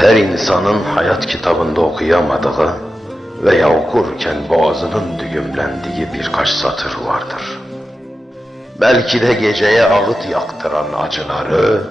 Her insanın hayat kitabında okuyamadığı veya okurken boğazının düğümlendiği birkaç satır vardır. Belki de geceye ağıt yaktıran acıları,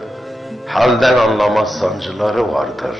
halden anlamaz sancıları vardır.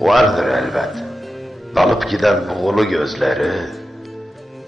Vardır elbet. Dalıp giden buğulu gözleri,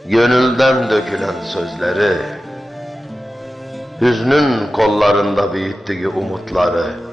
gönülden dökülen sözleri, hüznün kollarında büyüttüğü umutları,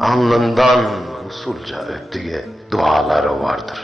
alnından usulca öptüğü duaları vardır.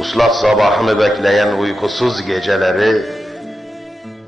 Uslat sabahını bekleyen uykusuz geceleri,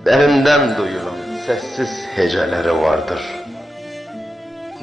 derinden duyulan sessiz heceleri vardır.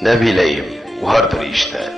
Ne bileyim, vardır işte.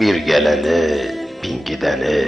Bir geleni, bin gideni,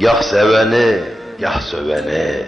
gah seveni, gah söveni,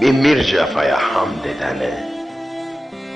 bin bir cefaya hamd edeni,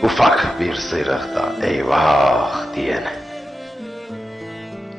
ufak bir sıyrıkta eyvah diyeni.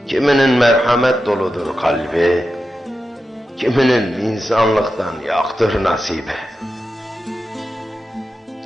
Kiminin merhamet doludur kalbi, kiminin insanlıktan yaktır nasibi.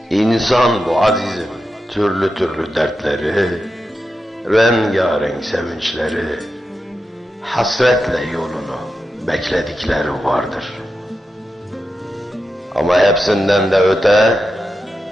İnsan bu azizim türlü türlü dertleri, rengarenk sevinçleri, hasretle yolunu bekledikleri vardır. Ama hepsinden de öte,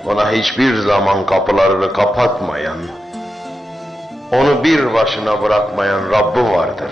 ona hiçbir zaman kapılarını kapatmayan, onu bir başına bırakmayan Rabbi vardır.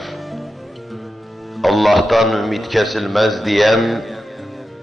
Allah'tan ümit kesilmez diyen,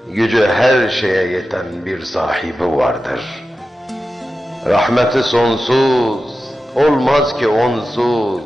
gücü her şeye yeten bir sahibi vardır. Rahmeti sonsuz, olmaz ki onsuz,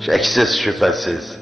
şeksiz şüphesiz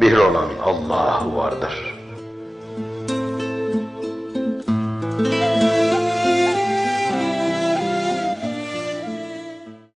bir olan Allah vardır.